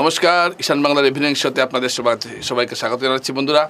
নমস্কার, ঈশান বাংলার ইভিনিং শোতে আপনাদের সবাই সবাইকে স্বাগত জানাচ্ছি বন্ধুরা।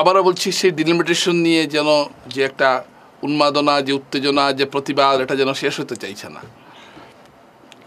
আবারও বলছি, সেই ডিলিমিটেশন নিয়ে যেন যে একটা উন্মাদনা, যে উত্তেজনা, যে প্রতিবাদ, এটা যেন শেষ হতে চাইছে না।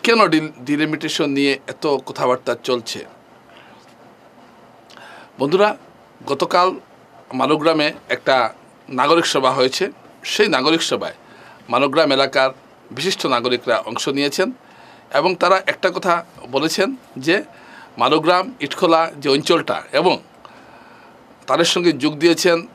কেন ডিলিমিটেশন নিয়ে এত কথাবার্তা চলছে? বন্ধুরা, গতকাল মানবগ্রামে একটা নাগরিক সভা হয়েছে। সেই নাগরিক সভায় মানবগ্রাম এলাকার বিশিষ্ট নাগরিকরা অংশ নিয়েছেন। এবং তারা একটা কথা বলেছেন যে মানবগ্রাম, ইটখোলা যে অঞ্চলটা এবং তাদের সঙ্গে যোগ দিয়েছেন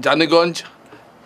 জানিগঞ্জ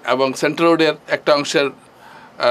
এবং সেন্ট্রাল রোডের একটা অংশের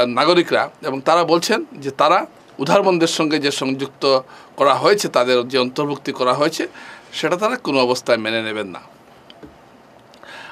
নাগরিকরা এবং তারা বলছেন যে তারা উদারবন্দের সঙ্গে যে সংযুক্ত করা হয়েছে, তাদের যে অন্তর্ভুক্তি করা হয়েছে, সেটা তারা কোনো অবস্থায় মেনে নেবেন না।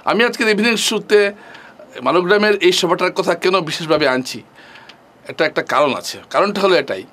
আমি আজকের ইভিনিং শুতে মানবগ্রামের এই সভাটার কথা কেন বিশেষভাবে আনছি? এটা একটা কারণ আছে। কারণটা হলো এটাই।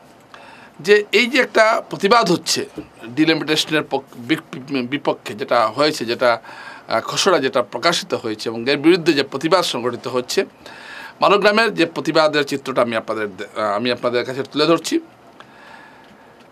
যে এই যে একটা প্রতিবাদ হচ্ছে ডিলিমিটেশনের বিপক্ষে যেটা হয়েছে, যেটা খসড়া যেটা প্রকাশিত হয়েছে এবং এর বিরুদ্ধে যে প্রতিবাদ সংগঠিত হচ্ছে, মানবগ্রামের যে প্রতিবাদের চিত্রটা আমি আপনাদের আমি আপনাদের কাছে তুলে ধরছি।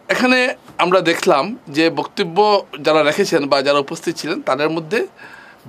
এখানে আমরা দেখলাম যে বক্তব্য যারা রেখেছেন বা যারা উপস্থিত ছিলেন, তাদের মধ্যে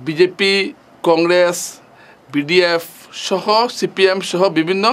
বিজেপি, কংগ্রেস, বিডিএফ সহ, সিপিএম সহ বিভিন্ন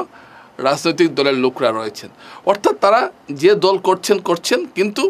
রাজনৈতিক দলের লোকরা রয়েছেন। অর্থাৎ তারা যে দল করছেন করছেন, কিন্তু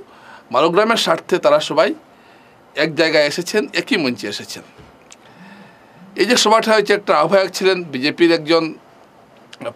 মালগ্রামের স্বার্থে তারা সবাই এক জায়গায় এসেছেন, একই মঞ্চে এসেছেন। এই যে সভাটা হয়েছে, একটা আহ্বায়ক ছিলেন বিজেপির একজন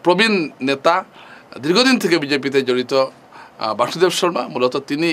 প্রবীণ নেতা, দীর্ঘদিন থেকে বিজেপিতে জড়িত বাসুদেব শর্মা, মূলত তিনি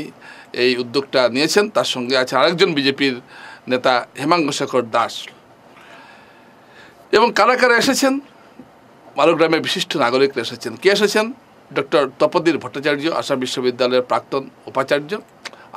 এই উদ্যোগটা নিয়েছেন। তার সঙ্গে আছে আরেকজন বিজেপির নেতা হেমাঙ্গ শেখর দাস। এবং কারা কারা এসেছেন? মালগ্রামের বিশিষ্ট নাগরিকরা এসেছেন। কে এসেছেন? ডক্টর তপদীর ভট্টাচার্য, আসাম বিশ্ববিদ্যালয়ের প্রাক্তন উপাচার্য।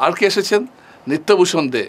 আর কে এসেছেন? নিত্যভূষণ দে।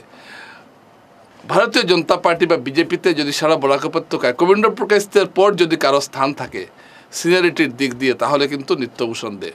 ভারতীয় জনতা পার্টি বা বিজেপিতে যদি সারা বরাক উপত্যকায় কবীন্দ্র প্রকাশের পর যদি কারও স্থান থাকে, সিনিয়রিটির দিক দিয়ে, তাহলে কিন্তু নিত্যভূষণ দে।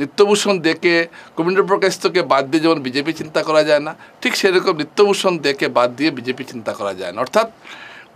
নিত্যভূষণ দেকে কবীন্দ্র প্রকাশকে বাদ দিয়ে যেমন বিজেপি চিন্তা করা যায় না, ঠিক সেরকম নিত্যভূষণ দেকে বাদ দিয়ে বিজেপি চিন্তা করা যায় না। অর্থাৎ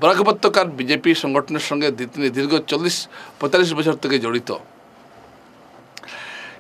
বরাক উপত্যকার বিজেপি সংগঠনের সঙ্গে তিনি দীর্ঘ চল্লিশ, পঁয়তাল্লিশ বছর থেকে জড়িত।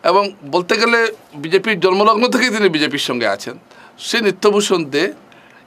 এবং বলতে গেলে বিজেপির জন্মলগ্ন থেকেই তিনি বিজেপির সঙ্গে আছেন। সেই নিত্যভূষণ দে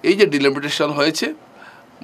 এই যে ডিলিমিটেশন হয়েছে,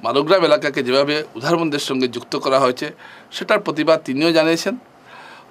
মালগ্রাম এলাকাকে যেভাবে উদাহরণদের সঙ্গে যুক্ত করা হয়েছে, সেটার প্রতিবাদ তিনিও জানিয়েছেন।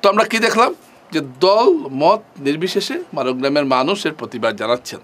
তো আমরা কি দেখলাম? যে দল, মত নির্বিশেষে মালগ্রামের মানুষ এর প্রতিবাদ জানাচ্ছেন।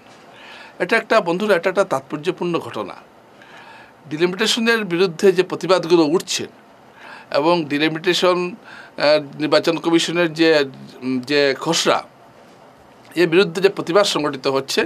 এটা একটা বন্ধুরা, এটা একটা তাৎপর্যপূর্ণ ঘটনা। ডিলিমিটেশনের বিরুদ্ধে যে প্রতিবাদগুলো উঠছে এবং ডিলিমিটেশন নির্বাচন কমিশনের যে যে খসড়া, এর বিরুদ্ধে যে প্রতিবাদ সংগঠিত হচ্ছে,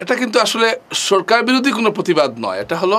এটা কিন্তু আসলে সরকার বিরোধী কোনো প্রতিবাদ নয়। এটা হলো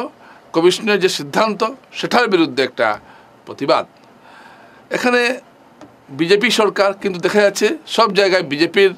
কমিশনের যে সিদ্ধান্ত, সেটার বিরুদ্ধে একটা প্রতিবাদ। এখানে বিজেপি সরকার কিন্তু দেখা যাচ্ছে সব জায়গায় বিজেপির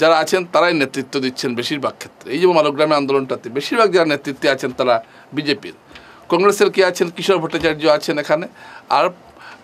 যারা আছেন তারাই নেতৃত্ব দিচ্ছেন বেশিরভাগ ক্ষেত্রে। এই যে মালগ্রামে আন্দোলনটাতে বেশিরভাগ যারা নেতৃত্বে আছেন তারা বিজেপির। কংগ্রেসের কে আছেন? কিশোর ভট্টাচার্য আছেন এখানে আর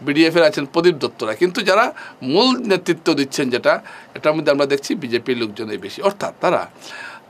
বিডিএফের আছেন প্রদীপ দত্তরা। কিন্তু যারা মূল নেতৃত্ব দিচ্ছেন যেটা, এটার মধ্যে আমরা দেখছি বিজেপির লোকজনই বেশি। অর্থাৎ তারা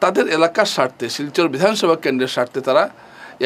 তাদের এলাকার স্বার্থে শিলচর বিধানসভা কেন্দ্রের স্বার্থে তারা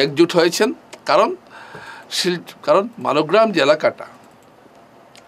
একজুট হয়েছেন। কারণ শিল কারণ মালগ্রাম যে এলাকাটা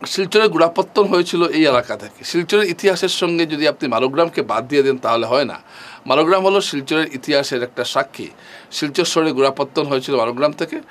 শিলচরের গুড়াপত্তন হয়েছিল এই এলাকা থেকে। শিলচরের ইতিহাসের সঙ্গে যদি আপনি মালগ্রামকে বাদ দিয়ে দেন তাহলে হয় না। মালোগ্রাম হলো শিলচরের ইতিহাসের একটা সাক্ষী। শিলচর শহরে গুড়াপত্তন হয়েছিল মালোগ্রাম থেকে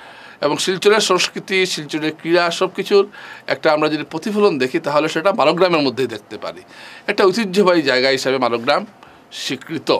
এবং শিলচরের সংস্কৃতি, শিলচরের ক্রীড়া সব কিছুর একটা আমরা যদি প্রতিফলন দেখি তাহলে সেটা মালগ্রামের মধ্যেই দেখতে পারি। একটা ঐতিহ্যবাহী জায়গা হিসাবে মালগ্রাম স্বীকৃত।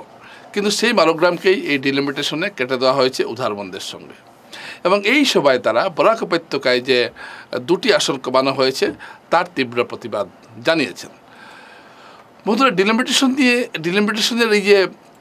কিন্তু সেই মালগ্রামকেই এই ডিলিমিটেশনে কেটে দেওয়া হয়েছে উদারবন্দের সঙ্গে। এবং এই সভায় তারা বরাক উপত্যকায় যে দুটি আসন কমানো হয়েছে, তার তীব্র প্রতিবাদ জানিয়েছেন। বন্ধুরা ডিলিমিটেশন দিয়ে ডিলিমিটেশনের এই যে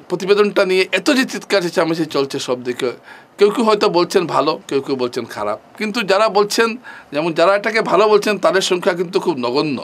প্রতিবেদনটা নিয়ে এত যে চিৎকার চেঁচামেচি চলছে সব দিকে, কেউ কেউ হয়তো বলছেন ভালো, কেউ কেউ বলছেন খারাপ। কিন্তু যারা বলছেন, যেমন যারা এটাকে ভালো বলছেন, তাদের সংখ্যা কিন্তু খুব নগণ্য।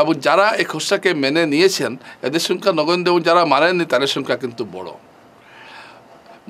এবং যারা এই খসড়াকে মেনে নিয়েছেন, এদের সংখ্যা নগণ্য এবং যারা মানেননি, তাদের সংখ্যা কিন্তু বড়।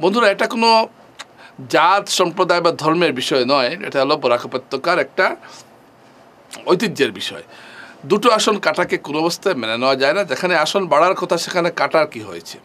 বন্ধুরা, এটা কোনো জাত, সম্প্রদায় বা ধর্মের বিষয় নয়, এটা হলো বরাক উপত্যকার একটা ঐতিহ্যের বিষয়। দুটো আসন কাটাকে কোনো অবস্থায় মেনে নেওয়া যায় না, যেখানে আসন বাড়ার কথা সেখানে কাটার কি হয়েছে?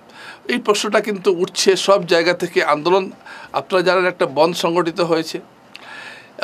এই প্রশ্নটা কিন্তু উঠছে সব জায়গা থেকে আন্দোলন, আপনারা জানেন একটা বন সংগঠিত হয়েছে।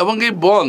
এবং এই বন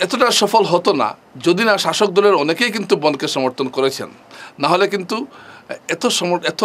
এতটা সফল হতো না, যদি না শাসক দলের অনেকেই কিন্তু বনকে সমর্থন করেছেন। না হলে কিন্তু এত সম এত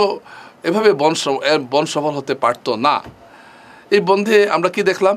এভাবে বন বন সফল হতে পারতো না। এই বন্ধে আমরা কি দেখলাম?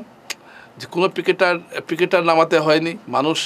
যে কোনো পিকেটার পিকেটার নামাতে হয়নি, মানুষ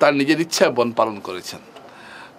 তার নিজের ইচ্ছায় বন পালন করেছেন।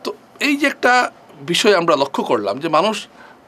তো এই যে একটা বিষয় আমরা লক্ষ্য করলাম যে মানুষ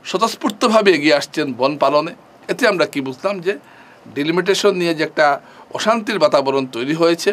স্বতঃস্ফূর্তভাবে এগিয়ে আসছেন বন পালনে, এতে আমরা কি বুঝলাম যে ডিলিমিটেশন নিয়ে যে একটা অশান্তির বাতাবরণ তৈরি হয়েছে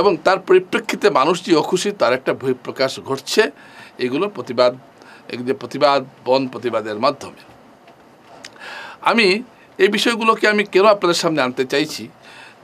এবং তার পরিপ্রেক্ষিতে মানুষ যে অখুশি, তার একটা বহিঃপ্রকাশ ঘটছে। এগুলো প্রতিবাদ যে প্রতিবাদ, বন প্রতিবাদের মাধ্যমে। আমি এই বিষয়গুলোকে আমি কেন আপনাদের সামনে আনতে চাইছি?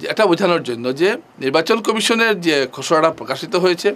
যে এটা বোঝানোর জন্য যে নির্বাচন কমিশনের যে খসড়াটা প্রকাশিত হয়েছে,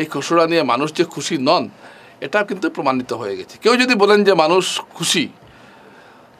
এই খসড়া নিয়ে মানুষ যে খুশি নন এটা কিন্তু প্রমাণিত হয়ে গেছে। কেউ যদি বলেন যে মানুষ খুশি,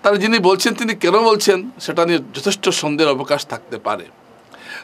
তার যিনি বলছেন তিনি কেন বলছেন, সেটা নিয়ে যথেষ্ট সন্দেহের অবকাশ থাকতে পারে।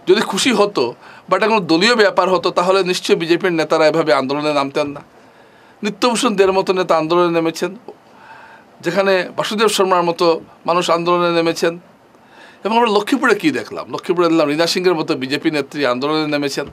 যদি খুশি হতো বা এটা কোনো দলীয় ব্যাপার হতো, তাহলে নিশ্চয়ই বিজেপির নেতারা এভাবে আন্দোলনে নামতেন না। নিত্যভূষণ দের মতো নেতা আন্দোলনে নেমেছেন। যেখানে বাসুদেব শর্মার মতো মানুষ আন্দোলনে নেমেছেন। এবং আমরা লক্ষ্মীপুরে কী দেখলাম? লক্ষ্মীপুরে দেখলাম রীনা সিংয়ের মতো বিজেপি নেত্রী আন্দোলনে নেমেছেন।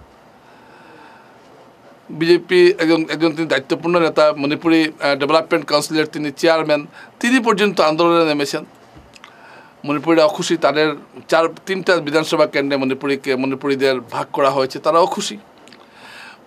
বিজেপি একজন একজন তিনি দায়িত্বপূর্ণ নেতা, মণিপুরি ডেভেলপমেন্ট কাউন্সিলের তিনি চেয়ারম্যান, তিনি পর্যন্ত আন্দোলনে নেমেছেন। মণিপুরে অখুশি, তাদের চার, তিনটা বিধানসভা কেন্দ্রে মণিপুরীকে, মণিপুরীদের ভাগ করা হয়েছে তারা অখুশি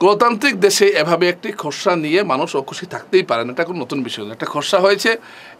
গণতান্ত্রিক দেশে এভাবে একটি খসড়া নিয়ে মানুষ অখুশি থাকতেই পারে না। এটা কোনো নতুন বিষয় একটা খসড়া হয়েছে,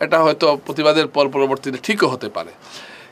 এটা হয়তো প্রতিবাদের পর পরবর্তীতে ঠিকও হতে পারে।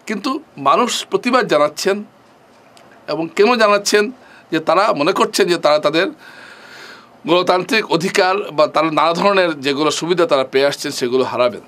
কিন্তু মানুষ প্রতিবাদ জানাচ্ছেন এবং কেন জানাচ্ছেন যে তারা মনে করছেন যে তারা তাদের গণতান্ত্রিক অধিকার বা তারা নানা ধরনের যেগুলো সুবিধা তারা পেয়ে আসছেন সেগুলো হারাবেন।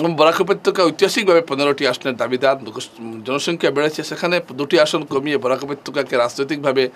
এবং বরাক উপত্যকা ঐতিহাসিকভাবে পনেরোটি আসনের দাবিদার জনসংখ্যা বেড়েছে। সেখানে দুটি আসন কমিয়ে বরাক উপত্যকাকে রাজনৈতিকভাবে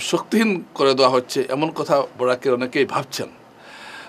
শক্তিহীন করে দেওয়া হচ্ছে, এমন কথা বরাকের অনেকেই ভাবছেন।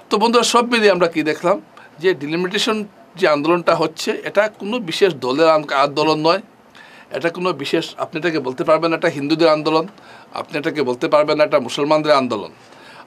তো বন্ধুরা, সব মিলিয়ে আমরা কি দেখলাম? যে ডিলিমিটেশন যে আন্দোলনটা হচ্ছে, এটা কোনো বিশেষ দলের আন- আন্দোলন নয়। এটা কোনো বিশেষ, আপনি এটাকে বলতে পারবেন এটা হিন্দুদের আন্দোলন, আপনি এটাকে বলতে পারবেন না এটা মুসলমানদের আন্দোলন।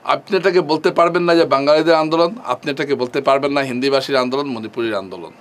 আপনি এটাকে বলতে পারবেন না যে বাঙালিদের আন্দোলন, আপনি এটাকে বলতে পারবেন না হিন্দিভাষীর আন্দোলন, মণিপুরীর আন্দোলন।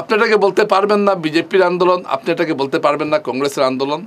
আপনি এটাকে বলতে পারবেন না বিজেপির আন্দোলন, আপনি এটাকে বলতে পারবেন না কংগ্রেসের আন্দোলন,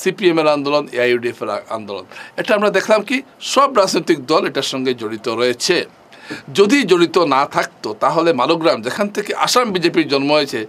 সিপিএমের আন্দোলন, এআইইউডিএফের আন্দোলন। এটা আমরা দেখলাম কি সব রাজনৈতিক দল এটার সঙ্গে জড়িত রয়েছে। যদি জড়িত না থাকতো, তাহলে মালোগ্রাম, যেখান থেকে আসাম বিজেপির জন্ম হয়েছে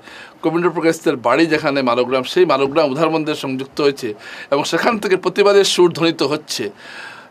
গোবিন্দ প্রকাশদের বাড়ি যেখানে মালোগ্রাম, সেই মালোগ্রাম উদারবন্দের সংযুক্ত হয়েছে এবং সেখান থেকে প্রতিবাদের সুর ধ্বনিত হচ্ছে।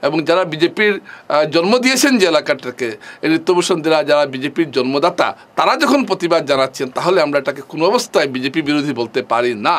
এবং যারা বিজেপির জন্ম দিয়েছেন যে এলাকাটাকে, এই নিত্যভূষণ দেরা যারা বিজেপির জন্মদাতা, তারা যখন প্রতিবাদ জানাচ্ছেন, তাহলে আমরা এটাকে কোনো অবস্থায় বিজেপি বিরোধী বলতে পারি না।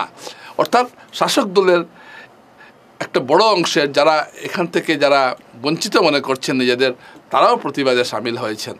অর্থাৎ শাসক দলের একটা বড় অংশের যারা এখান থেকে যারা বঞ্চিত মনে করছেন নিজেদের, তারাও প্রতিবাদে সামিল হয়েছেন।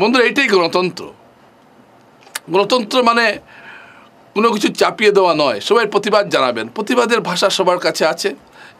বন্ধুরা এটাই গণতন্ত্র। গণতন্ত্র মানে কোনো কিছু চাপিয়ে দেওয়া নয়। সবাই প্রতিবাদ জানাবেন। প্রতিবাদের ভাষা সবার কাছে আছে।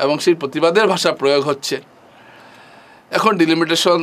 এবং সেই প্রতিবাদের ভাষা প্রয়োগ হচ্ছে। এখন ডিলিমিটেশন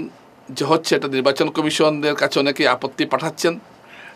যে হচ্ছে, এটা নির্বাচন কমিশনদের কাছে অনেকেই আপত্তি পাঠাচ্ছেন।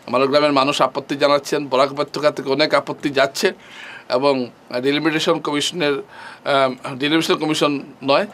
আমাদের গ্রামের মানুষ আপত্তি জানাচ্ছেন। বরাক উপত্যকা থেকে অনেক আপত্তি যাচ্ছে এবং ডিলিমিটেশন কমিশনের ডিলিমিটেশন কমিশন নয়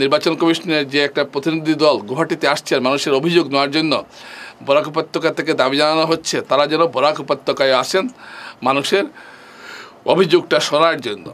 নির্বাচন কমিশনের যে একটা প্রতিনিধি দল গুয়াহাটিতে আসছে মানুষের অভিযোগ নেওয়ার জন্য বরাক উপত্যকা থেকে দাবি জানানো হচ্ছে, তারা যেন বরাক উপত্যকায় আসেন মানুষের অভিযোগটা শোনার জন্য।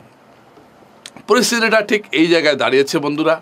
পরিস্থিতিটা ঠিক এই জায়গায় দাঁড়িয়েছে বন্ধুরা।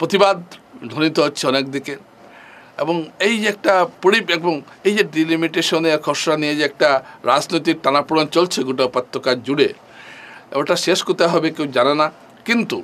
প্রতিবাদ ধ্বনিত হচ্ছে অনেক দিকে। এবং এই যে একটা পরি, এবং এই যে ডিলিমিটেশনের খসড়া নিয়ে যে একটা রাজনৈতিক টানাপোড়েন চলছে গোটা উপত্যকা জুড়ে, ওটা শেষ কোথায় হবে কেউ জানে না। কিন্তু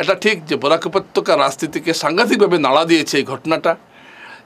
এটা ঠিক যে বরাক উপত্যকা রাজনীতিকে সাংঘাতিকভাবে নাড়া দিয়েছে এই ঘটনাটা,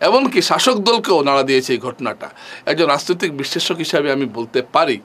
এমনকি শাসক দলকেও নাড়া দিয়েছে এই ঘটনাটা। একজন রাজনৈতিক বিশ্লেষক হিসাবে আমি বলতে পারি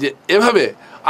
যে এভাবে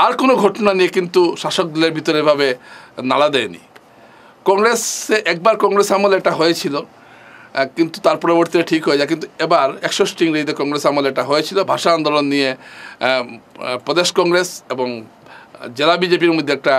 আর কোনো ঘটনা নিয়ে কিন্তু শাসক দলের ভিতরে এভাবে নাড়া দেয়নি। কংগ্রেসে একবার কংগ্রেস আমলে এটা হয়েছিল কিন্তু তার পরবর্তীতে ঠিক হয়ে যায়। কিন্তু এবার একষষ্টি ইংরেজিতে কংগ্রেস আমলে এটা হয়েছিল। ভাষা আন্দোলন নিয়ে প্রদেশ কংগ্রেস এবং জেলা বিজেপির মধ্যে একটা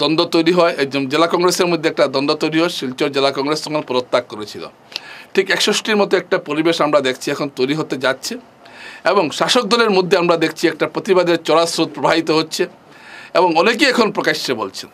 দ্বন্দ্ব তৈরি হয়। একজন জেলা কংগ্রেসের মধ্যে একটা দ্বন্দ্ব তৈরি হয়। শিলচর জেলা কংগ্রেস তখন পদত্যাগ করেছিল। ঠিক একষষ্টির মতো একটা পরিবেশ আমরা দেখছি, এখন তৈরি হতে যাচ্ছে। এবং শাসক দলের মধ্যে আমরা দেখছি একটা প্রতিবাদের চড়াস্রোত প্রবাহিত হচ্ছে এবং অনেকেই এখন প্রকাশ্যে বলছেন।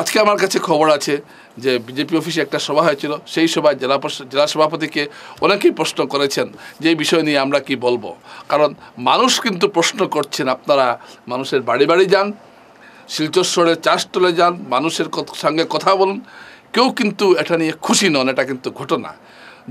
আজকে আমার কাছে খবর আছে যে বিজেপি অফিসে একটা সভা হয়েছিল, সেই সভায় জেলা জেলা সভাপতিকে অনেকেই প্রশ্ন করেছেন যে এই বিষয় নিয়ে আমরা কি বলব। কারণ মানুষ কিন্তু প্রশ্ন করছেন, আপনারা মানুষের বাড়ি বাড়ি যান শিলচর চাষতলে যান, মানুষের সঙ্গে কথা বলুন, কেউ কিন্তু এটা নিয়ে খুশি নন, এটা কিন্তু ঘটনা।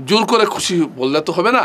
জোর করে খুশি বললে তো হবে না।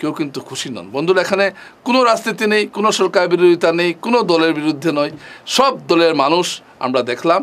কেউ কিন্তু খুশি নন। বন্ধুরা, এখানে কোনো রাজনীতি নেই, কোনো সরকার বিরোধিতা নেই, কোনো দলের বিরুদ্ধে নয়। সব দলের মানুষ আমরা দেখলাম।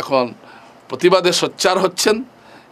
এখন প্রতিবাদে সোচ্চার হচ্ছেন।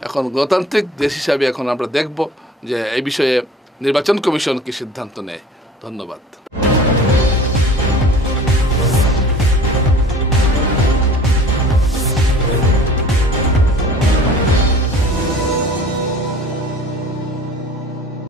এখন গণতান্ত্রিক দেশ হিসাবে এখন আমরা দেখব যে এই বিষয়ে নির্বাচন কমিশন কি সিদ্ধান্ত নেয়। ধন্যবাদ।